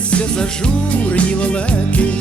Зупинилися зажурені лелеки,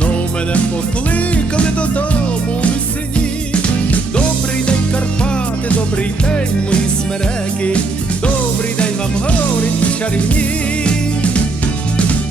но мене покликали додому весені. Добрий день, Карпати, добрий день, мої смереки, добрий день вам гори чарівні.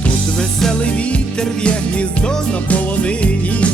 Тут веселий вітер в'є гніздо на полонині,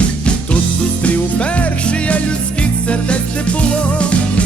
тут зустрів перший я людських сердець тепло,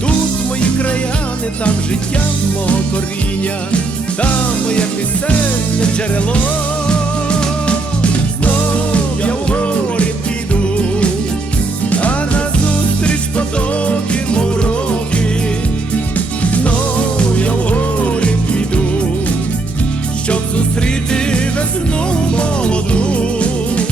тут мої краяни, там життя мого коріння, там моє пісенне джерело.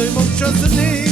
Той мовчазний,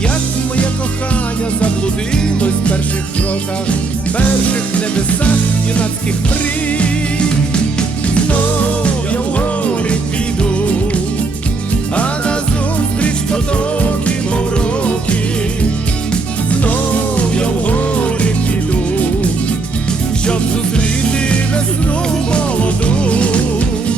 як моє кохання заблудилось в перших кроках, перших небесах юнацьких мрій.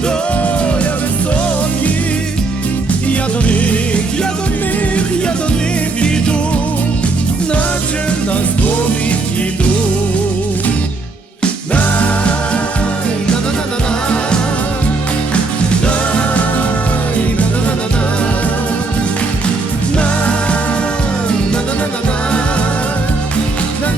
доля високі, я до них.